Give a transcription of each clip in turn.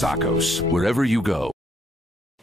Sakos wherever you go.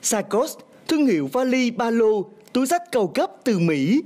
Sakos, thương hiệu vali ba lô, túi sách cao cấp từ Mỹ.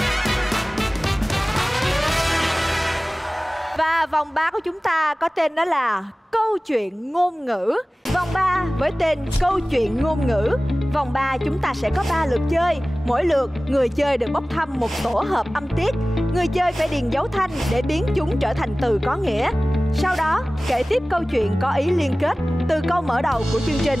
Và vòng 3 của chúng ta có tên đó là câu chuyện ngôn ngữ. Vòng 3 với tên câu chuyện ngôn ngữ. Vòng 3 chúng ta sẽ có 3 lượt chơi. Mỗi lượt, người chơi được bốc thăm một tổ hợp âm tiết. Người chơi phải điền dấu thanh để biến chúng trở thành từ có nghĩa. Sau đó, kể tiếp câu chuyện có ý liên kết từ câu mở đầu của chương trình.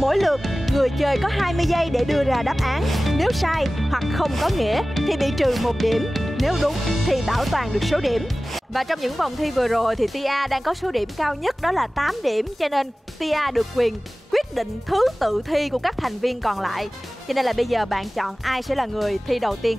Mỗi lượt, người chơi có 20 giây để đưa ra đáp án. Nếu sai hoặc không có nghĩa thì bị trừ một điểm. Nếu đúng thì bảo toàn được số điểm. Và trong những vòng thi vừa rồi thì Tia đang có số điểm cao nhất đó là 8 điểm cho nên Tia được quyền quyết định thứ tự thi của các thành viên còn lại. Cho nên là bây giờ bạn chọn ai sẽ là người thi đầu tiên.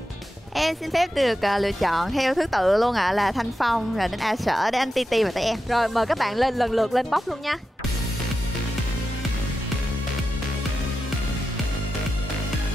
Em xin phép được uh, lựa chọn theo thứ tự luôn ạ là Thanh Phong rồi đến A Sở đến anh Titi và tới em. Rồi mời các bạn lên lần lượt lên bóc luôn nha.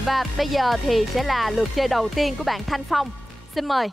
Và bây giờ thì sẽ là lượt chơi đầu tiên của bạn Thanh Phong. Xin mời.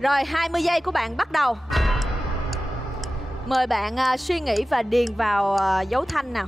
Rồi 20 giây của bạn bắt đầu. Mời bạn uh, suy nghĩ và điền vào uh, dấu thanh nào.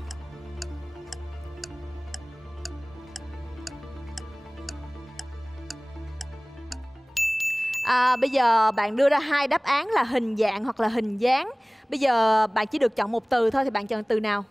À, bây giờ bạn đưa ra hai đáp án là hình dạng hoặc là hình dáng. Bây giờ bạn chỉ được chọn một từ thôi thì bạn chọn từ nào?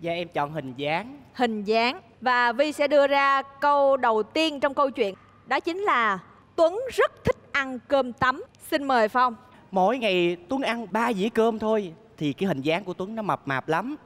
Dạ em chọn hình dáng Hình dáng. Và Vi sẽ đưa ra câu đầu tiên trong câu chuyện. Đó chính là Tuấn rất thích ăn cơm tấm. Xin mời Phong. Mỗi ngày Tuấn ăn ba dĩa cơm thôi Thì cái hình dáng của Tuấn nó mập mạp lắm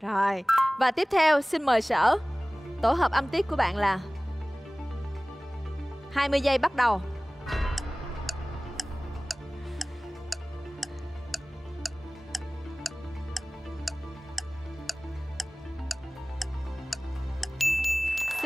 Rồi. Và tiếp theo xin mời Sở. Tổ hợp âm tiết của bạn là 20 giây bắt đầu.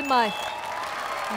Xin mời.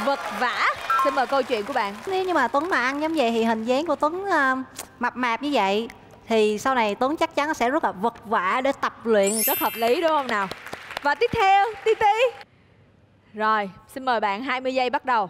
Vật vã. Xin mời câu chuyện của bạn. Nếu như mà Tuấn mà ăn giống vậy thì hình dáng của Tuấn ờ, mập mạp như vậy thì sau này Tuấn chắc chắn sẽ rất là vật vã để tập luyện. Rất hợp lý đúng không nào? Và tiếp theo, Titi. Rồi, xin mời bạn 20 giây bắt đầu.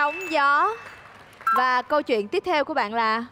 Sóng gió. Và câu chuyện tiếp theo của bạn là?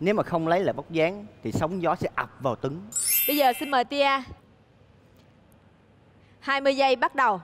Nếu mà không lấy lại vóc dáng Thì sóng gió sẽ ập vào Tuấn Bây giờ xin mời Tia. 20 giây bắt đầu.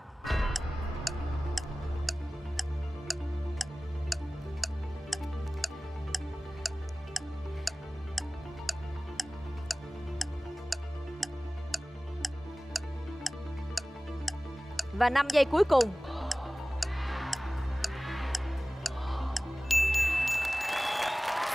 Và 5 giây cuối cùng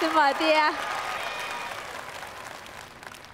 Xin mời Tia.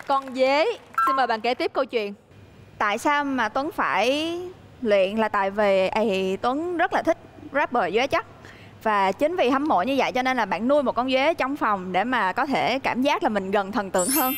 Con dế Xin mời bạn kể tiếp câu chuyện. Tại sao mà Tuấn phải luyện là tại vì ấy, Tuấn rất là thích rapper dế chắc. Và chính vì hâm mộ như vậy cho nên là bạn nuôi một con dế trong phòng để mà có thể cảm giác là mình gần thần tượng hơn.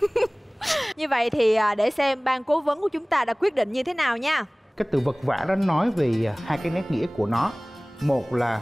Như vậy thì à, để xem ban cố vấn của chúng ta đã quyết định như thế nào nha. Cái từ vật vã đó nói về à, hai cái nét nghĩa của nó. Một là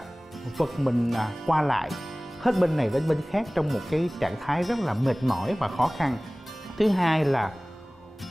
vật mình à, qua lại hết bên này đến bên khác trong một cái trạng thái rất là mệt mỏi và khó khăn. Thứ hai là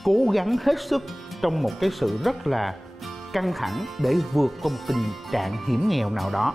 cố gắng hết sức trong một cái sự rất là căng thẳng để vượt qua một tình trạng hiểm nghèo nào đó.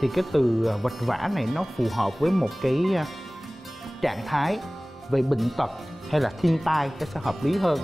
Thì cái từ à, vật vã này nó phù hợp với một cái à, trạng thái về bệnh tật hay là thiên tai nó sẽ hợp lý hơn.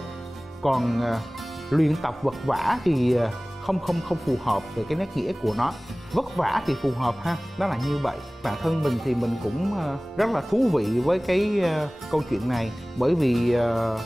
Còn uh, luyện tập vật vã thì uh, không không không phù hợp về cái nét nghĩa của nó vất vả thì phù hợp ha. Đó là như vậy. Bản thân mình thì mình cũng ờ, rất là thú vị với cái ờ, câu chuyện này. Bởi vì ờ,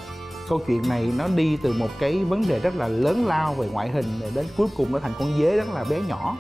câu chuyện này nó đi từ một cái vấn đề rất là lớn lao về ngoại hình đến cuối cùng nó thành con dế rất là bé nhỏ.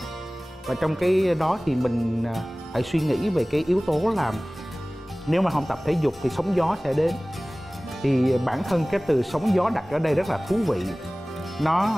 Và trong cái đó thì mình phải suy nghĩ về cái yếu tố là nếu mà không tập thể dục thì sóng gió sẽ đến. Thì bản thân cái từ sóng gió đặt ở đây rất là thú vị. Nó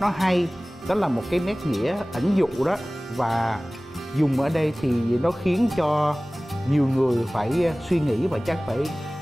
nó hay. Đó là một cái nét nghĩa ẩn dụ đó và dùng ở đây thì nó khiến cho nhiều người phải ờ, suy nghĩ và chắc phải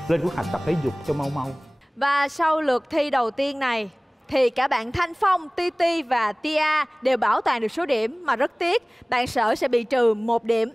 lên kế hoạch tập thể dục cho mau mau Và sau lượt thi đầu tiên này thì cả bạn Thanh Phong, Titi và Tia đều bảo toàn được số điểm mà rất tiếc bạn Sở sẽ bị trừ một điểm.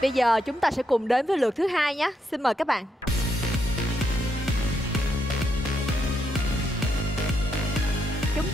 Bây giờ chúng ta sẽ cùng đến với lượt thứ hai nhé. Xin mời các bạn.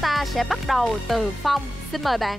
Ta sẽ bắt đầu từ Phong. Xin mời bạn.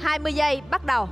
20 giây bắt đầu.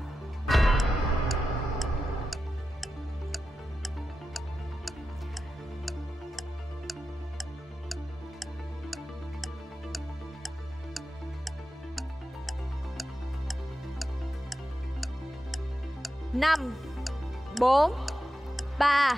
năm, bốn, ba,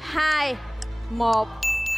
hai, một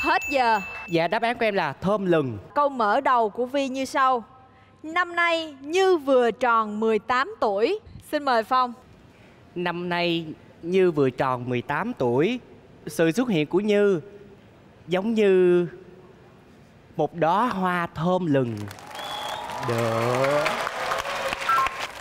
Hết giờ Dạ đáp án của em là thơm lừng. Câu mở đầu của Vi như sau. Năm nay Như vừa tròn 18 tuổi. Xin mời Phong. Năm nay Như vừa tròn 18 tuổi. Sự xuất hiện của Như Giống như Một đóa hoa thơm lừng. Được.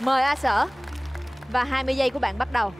Mời A Sở. Và 20 giây của bạn bắt đầu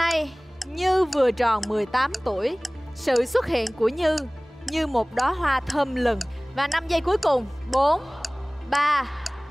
nay Như vừa tròn 18 tuổi. Sự xuất hiện của Như Như một đóa hoa thơm lừng. Và 5 giây cuối cùng 4 3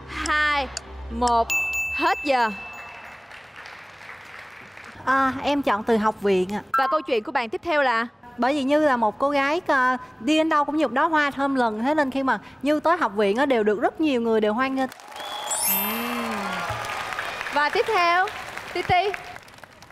2 1 Hết giờ. À, em chọn từ học viện ạ. Và câu chuyện của bạn tiếp theo là? Bởi vì như là một cô gái à, đi đến đâu cũng như một đóa hoa thơm lừng. Thế nên khi mà như tới học viện á, đều được rất nhiều người đều hoan nghênh. Và tiếp theo Titi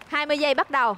20 giây bắt đầu.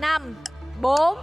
Năm bốn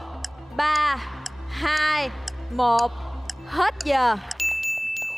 ba hai một Hết giờ.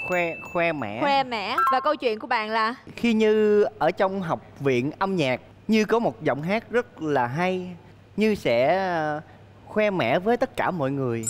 Khoe khoe mẽ Khoe mẽ Và câu chuyện của bạn là? Khi Như ở trong học viện âm nhạc Như có một giọng hát rất là hay như sẽ ờ, khoe mẽ với tất cả mọi người.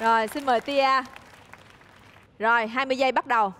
Rồi, xin mời Tia. Rồi 20 giây bắt đầu.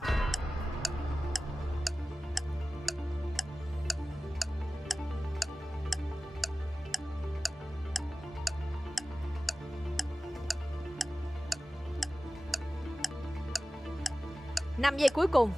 Năm giây cuối cùng.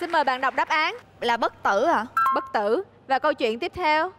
Xin mời bạn đọc đáp án. Là bất tử à Bất tử. Và câu chuyện tiếp theo.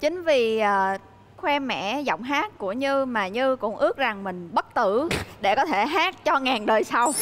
Chính vì à, khoe mẽ giọng hát của Như mà Như cũng ước rằng mình bất tử để có thể hát cho ngàn đời sau.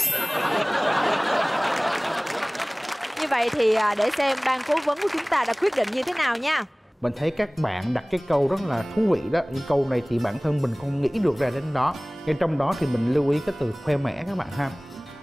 Như vậy thì à, để xem ban cố vấn của chúng ta đã quyết định như thế nào nha. Mình thấy các bạn đặt cái câu rất là thú vị đó. Cái câu này thì bản thân mình không nghĩ được ra đến đó. Ngay trong đó thì mình lưu ý cái từ khoe mẽ các bạn ha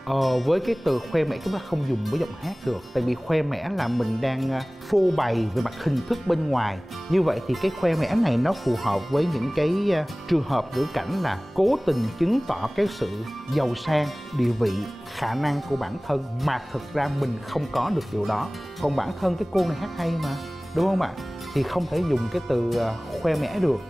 ờ, với cái từ khoe mẽ chúng ta không dùng với giọng hát được. Tại vì khoe mẽ là mình đang ờ, phô bày về mặt hình thức bên ngoài. Như vậy thì cái khoe mẽ này nó phù hợp với những cái ờ, trường hợp ngữ cảnh là cố tình chứng tỏ cái sự giàu sang địa vị khả năng của bản thân mà thực ra mình không có được điều đó. Còn bản thân cái cô này hát hay mà đúng không ạ? Thì không thể dùng cái từ ờ, khoe mẽ được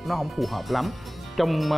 nó không phù hợp lắm. Trong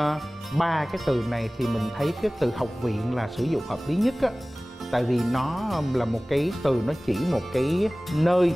ba cái từ này thì mình thấy cái từ học viện là sử dụng hợp lý nhất á. Tại vì nó là một cái từ, nó chỉ một cái nơi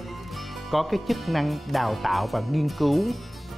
có cái chức năng đào tạo và nghiên cứu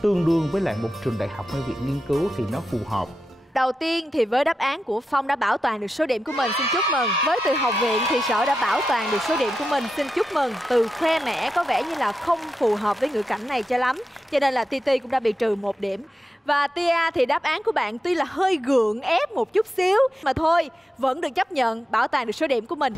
tương đương với lại một trường đại học hay viện nghiên cứu thì nó phù hợp. Đầu tiên thì với đáp án của Phong đã bảo toàn được số điểm của mình xin chúc mừng. Với từ học viện thì Sở đã bảo toàn được số điểm của mình xin chúc mừng. Từ khoe mẽ có vẻ như là không phù hợp với ngữ cảnh này cho lắm Cho nên là TT cũng đã bị trừ một điểm. Và Tia thì đáp án của bạn tuy là hơi gượng ép một chút xíu Mà thôi, vẫn được chấp nhận bảo toàn được số điểm của mình.